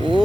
โอ้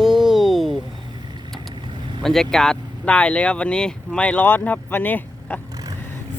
บรรยากาศได้เลยครับวันนี้ไม่ร้อนครับวันนี้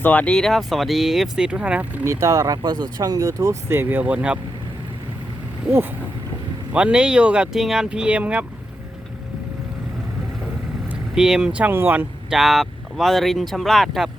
สวัสดีนะครับ สวัสดี FC ทุกท่านนะครับยินดีต้อนรับเข้าสู่ช่อง YouTube เสียเวียบนครับอู้วันนี้อยู่กับทีมงาน PM ครับ PM ช่างมวลจากวารินชำราบครับ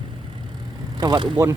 จังหวัดอุบล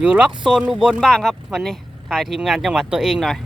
อยู่ล็อกโซนอุบลบ้างครับ วันนี้ถ่ายทีมงานจังหวัดตัวเองหน่อย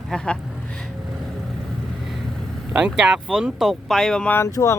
ลังจากฝนตกไปประมาณช่วง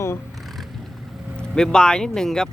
บ่ายนิดหนึ่งครับ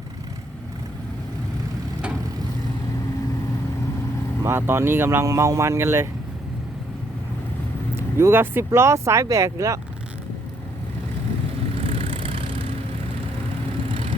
มาตอนนี้กำลังเมามันกันเลย อยู่กับสิบล้อสายแบกอีกแล้ว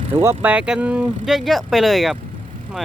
ถือว่าแบกกันเยอะๆไปเลยครับแหม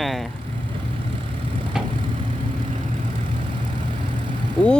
อู้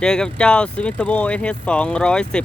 เจอกับเจ้าสมิธโบเอเทสสองร้อยสิบ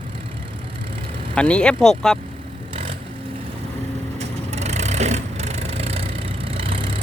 คันนี้ F6 ครับ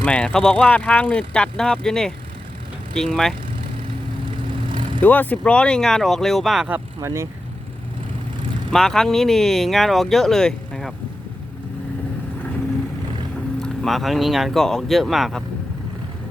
แหมเขาบอกว่าทางหนืดจัดนะครับเจนี่ จริงไหม ถือว่าสิบล้อนี่งานออกเร็วมากครับ วันนี้ มาครั้งนี้นี่งานออกเยอะเลยนะครับ มาครั้งนี้งานก็ออกเยอะมากครับ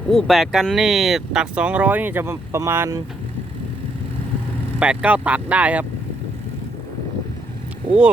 อู้แบกกันนี่ตักสองร้อยนี่จะประมาณแปดเก้าตักได้ครับ อู้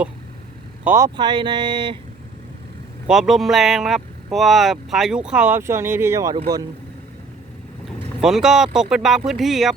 ขออภัยในความลมแรงนะครับ เพราะว่าพายุเข้าครับช่วงนี้ที่จังหวัดอุบลฝนก็ตกเป็นบางพื้นที่ครับ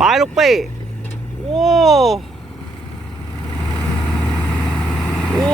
ปลายลูกเป้โอ้โอ้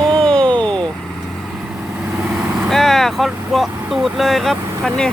แหมเขาเกาะตูดเลยครับคันนี้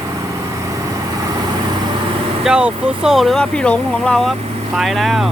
เจ้าฟูโซหรือว่าพี่หลงของเราครับ ไปแล้ว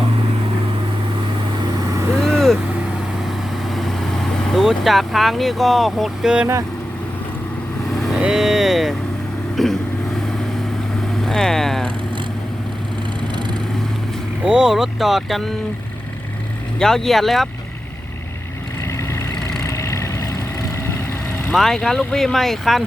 อือดูจากทางนี่ก็โหดเกินนะ เอ๊ะแหมโอ้ รถจอดกัน ยาวเหยียดเลยครับ ไม่คันลูกพี่ไม่คัน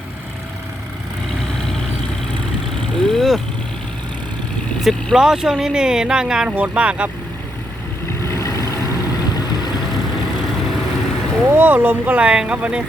เออสิบล้อช่วงนี้นี่หน้างานโหดมากครับ โอ้ ลมก็แรงครับวันนี้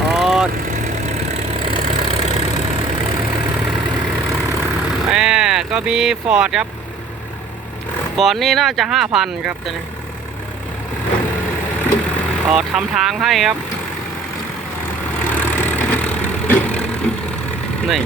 อ๋อแม่ก็มีฟอร์ดครับ ฟอร์ดนี่น่าจะห้าพันครับตัวนี้อ๋อทำทางให้ครับ นี่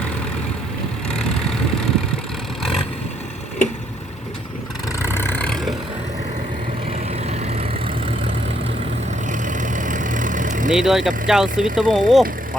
นี่ด้วยกับเจ้าสวิตเตอร์โมโอ้ไป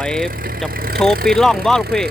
จะโชว์ปีนล่องบ้าลูกพี่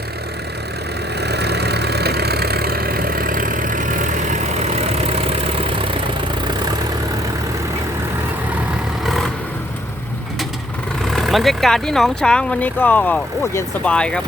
บรรยากาศที่หนองช้างวันนี้ก็โอ้เย็นสบายครับ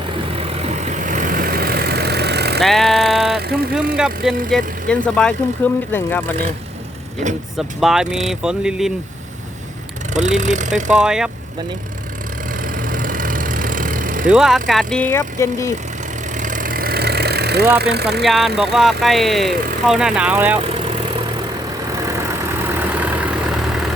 แต่คึมๆครับเย็นเย็นเย็นสบายคึมๆนิดหนึ่งครับวันนี้ เย็นสบายมีฝนลินลินๆฝนลินลินๆไปปล่อยครับวันนี้ ถือว่าอากาศดีครับเย็นดีถือว่าเป็นสัญญาณบอกว่าใกล้เข้าหน้าหนาวแล้ว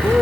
โอ้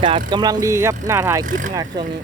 ากาศกำลังดีครับน่าถ่ายคลิปมากช่วงนี้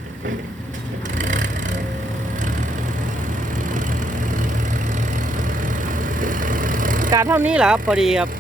อากาศเท่านี้เหรอครับพอดีครับ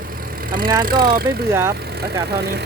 ทำงานก็ไม่เบื่อครับอากาศเท่านี้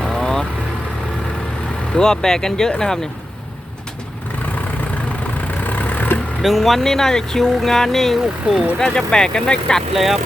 อ๋อถือว่าแบกกันเยอะนะครับเนี่ย หนึ่งวันนี่น่าจะคิวงานนี่โอ้โหน่าจะแบกกันได้จัดเลยครับ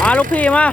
มาลูกพี่มา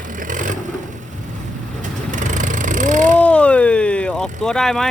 โอ้ยออกตัวได้ไหม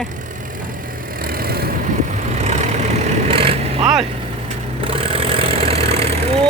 ไปโอ้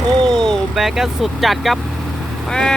โอ้แบกกันสุดจัดครับแม่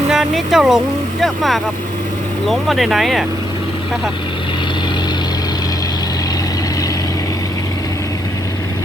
มงานนี้เจ้าหลงเยอะมากครับ หลงมาได้ไหนเนี่ย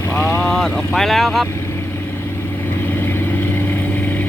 ปอดออกไปแล้วครับ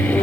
โอ้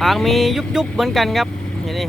ทางมียุบยุบๆเหมือนกันครับอย่างนี้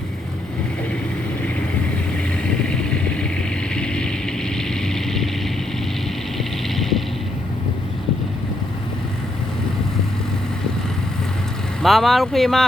มามาลูกพี่มา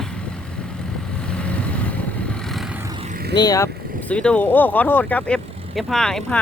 นี่ครับสวิตเตอร์โอ้ ขอโทษครับ F F5 F5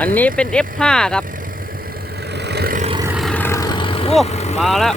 อันนี้เป็น F5 ครับ โอ้ มาแล้ว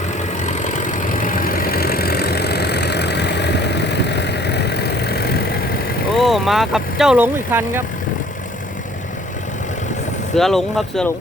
โอ้ มากับเจ้าหลงอีกคันครับ เสือหลงครับ เสือหลง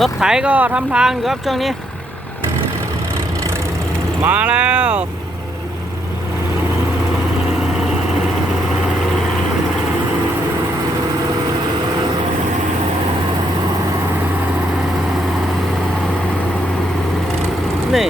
รถไถก็ทำทางอยู่ครับช่วงนี้ มาแล้วนี่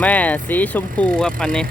แม่สีชมพูครับอันนี้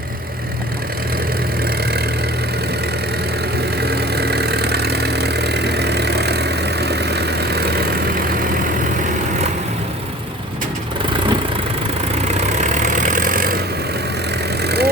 โอ้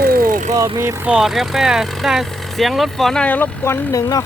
ก็มีฟอร์ดครับแม่ได้เสียงรถฟอร์ดน่าจะรบกวนนิดหนึ่งเนาะ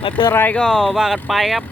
ไม่เป็นไรก็ว่ากันไปครับ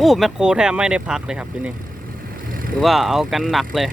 อู้แมคโครแทบไม่ได้พักเลยครับที่นี่หรือว่าเอากันหนักเลย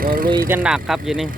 เราลุยกันหนักครับอยู่นี่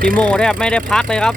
พี่โมแทบไม่ได้พักเลยครับ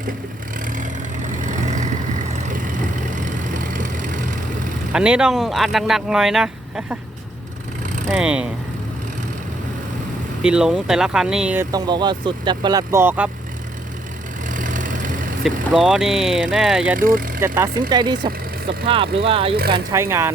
อันนี้ต้องอัดหนักๆหน่อยนะแหมพี่หลงแต่ละคันนี่ต้องบอกว่าสุดจัดประหลัดบอกครับ สิบล้อนี่แน่อย่าดูจะตัดสินใจที่สภสภาพหรือว่าอายุการใช้งาน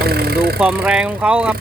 ต้องดูความแรงของเขาครับ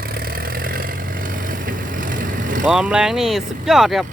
ความแรงนี่สุดยอดครับ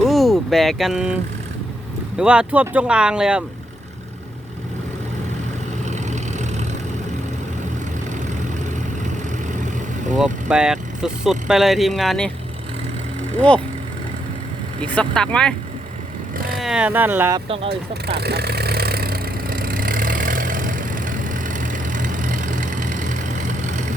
อู้แบกกัน หรือว่าท่วมจงอางเลยครับ ตัวแบกสุดๆ ไปเลยทีมงานนี่โอ้อีกสักตักไหมแม่นั่นแหละครับต้องเอาอีกสักตักครับ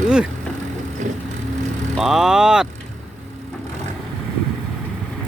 อือปอด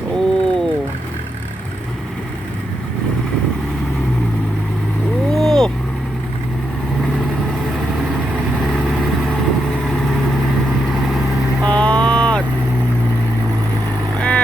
โอ้ โอ้ ปอดแม่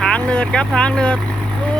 ทางเนืด ครับทางเนืดโอ้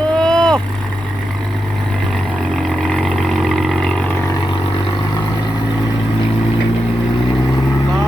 ปอ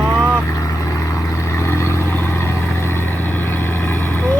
โอ้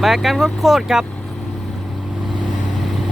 แบกกันโคตรครับ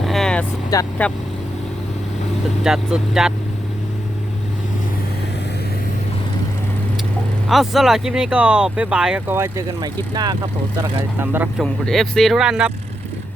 แหมสุดจัดครับ สุดจัด สุดจัด เอาสำหรับคลิปนี้ก็บ๊ายบายครับก็ไว้เจอกันใหม่คลิปหน้าครับผมสำหรับการติดตามรับชมคุณเอฟซีทุกท่านครับ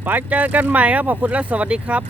ไว้เจอกันใหม่ครับขอบคุณและสวัสดีครับ